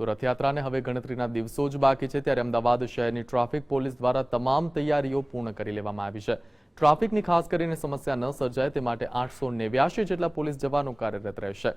તો રથયાત્રાને હવે ગણતરીના દિવસો જ બાકી છે, ત્યારે અમદાવાદ શહેરની ટ્રાફિક પોલીસ દ્વારા તમામ તૈયારીઓ પૂર્ણ કરી લેવામાં આવી છે. ટ્રાફિકની ખાસ કરીને સમસ્યા ન સર્જાય તે માટે આઠસો નેવ્યાશી જેટલા પોલીસ જવાનો કાર્યરત રહેશે.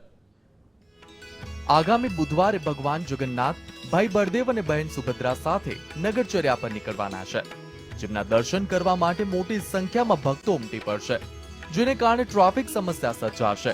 આગામી બુધવારે ભગવાન જગન્નાથ, ભાઈ બળદેવ અને બહેન સુભદ્રા સાથે નગરચર્યા પર નીકળવાના છે, જેમના દર્શન કરવા માટે મોટી સંખ્યામાં ભક્તો ઉમટી પડશે, જેને કારણે ટ્રાફિક સમસ્યા સર્જાશે.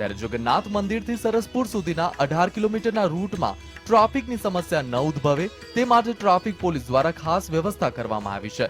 ત્યારે જગન્નાથ મંદિરથી સરસપુર સુધીના અઢાર કિલોમીટરના રૂટમાં ટ્રાફિકની સમસ્યા ન ઉદ્ભવે તે માટે ટ્રાફિક પોલીસ દ્વારા ખાસ વ્યવસ્થા કરવામાં આવી છે.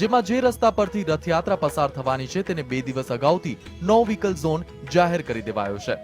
જેમાં જે રસ્તા પરથી રથયાત્રા પસાર થવાની છે તેને બે દિવસ અગાઉથી નો વ્હીકલ ઝોન જાહેર કરી દેવાયો છે.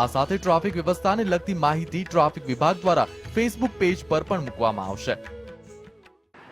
આ સાથે ટ્રાફિક વ્યવસ્થાને લગતી માહિતી ટ્રાફિક વિભાગ દ્વારા ફેસબુક પેજ પર પણ મૂકવામાં આવશે.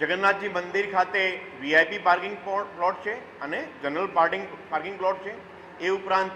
જગન્નાથજી મંદિર ખાતે વીઆઈપી પાર્કિંગ પ્લોટ છે અને જનરલ પાર્કિંગ પાર્કિંગ પ્લોટ છે. એ ઉપરાંત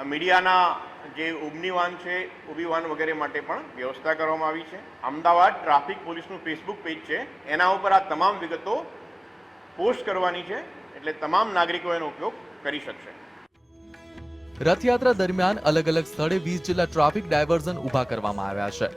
મીડિયાના જે ઉબની વાન છે ઉભીવાન વગેરે માટે પણ વ્યવસ્થા કરવામાં આવી છે. અમદાવાદ ટ્રાફિક પોલીસનું ફેસબુક પેજ છે. એના ઉપર આ તમામ વિગતો પોસ્ટ કરવાની છે, એટલે તમામ નાગરિકો એનો ઉપયોગ કરી શકશે. રથયાત્રા દરમિયાન અલગ અલગ સ્થળે વીસ જેટલા ટ્રાફિક ડાયવર્ઝન ઊભા કરવામાં આવ્યા છે.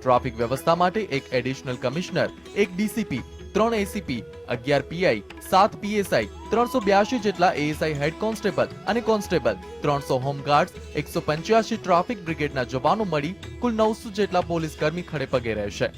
ટ્રાફિક વ્યવસ્થા માટે એક એડિશનલ કમિશનર, એક ડીસીપી ત્રણ એસીપી અગિયાર પીઆઈ સાત પીએસઆઈ ત્રણસો બ્યાસી જેટલા એએસઆઈ હેડ કોન્સ્ટેબલ અને કોન્સ્ટેબલ, ત્રણસો હોમગાર્ડ એકસો પંચ્યાસી ટ્રાફિક બ્રિગેડના જવાનો મળી કુલ નવસો જેટલા પોલીસ કર્મી ખડે પગે રહેશે.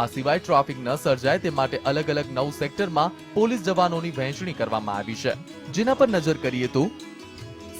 આ સિવાય ટ્રાફિક ન સર્જાય તે માટે અલગ અલગ નવ સેક્ટરમાં પોલીસ જવાનોની વહેંચણી કરવામાં આવી છે. જેના પર નજર કરીએ તો,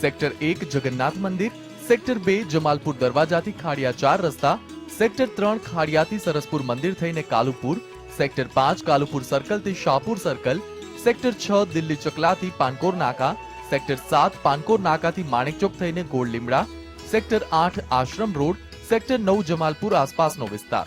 સેક્ટર એક જગન્નાથ મંદિર, સેક્ટર બે જમાલપુર દરવાજાથી ખાડિયા ચાર રસ્તા, સેક્ટર ત્રણ ખાડિયાથી સરસપુર મંદિર થઈને કાલુપુર સેક્ટર પાંચ કાલુપુર સર્કલથી શાહપુર સર્કલ, સેક્ટર છ દિલ્હી ચકલાથી પાનકોર નાકા, સેક્ટર સાત પાનકોર નાકાથી માણેકચોક થઈને ગોળ લીમડા, સેક્ટર આઠ આશ્રમ રોડ, સેક્ટર નવ જમાલપુર આસપાસનો વિસ્તાર.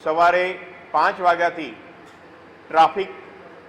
સવારે પાંચ વાગ્યાથી ટ્રાફિક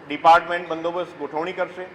ડિપાર્ટમેન્ટ બંદોબસ્ત ગોઠવણી કરશે,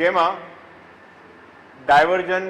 જેમાં ડાયવર્ઝન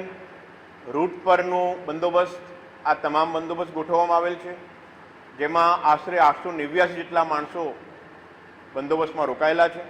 રૂટ પરનો બંદોબસ્ત, આ તમામ બંદોબસ્ત ગોઠવવામાં આવેલ છે. જેમાં આશરે આઠસો નેવ્યાસી જેટલા માણસો બંદોબસ્તમાં રોકાયેલા છે.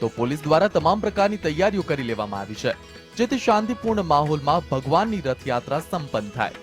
તો પોલીસ દ્વારા તમામ પ્રકારની તૈયારીઓ કરી લેવામાં આવી છે, જેથી શાંતિપૂર્ણ માહોલમાં ભગવાનની રથયાત્રા સંપન્ન થાય.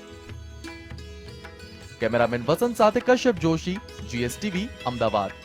કેમેરામેન વસંત સાથે કશ્યપ જોશી, જીએસટીવી, અમદાવાદ.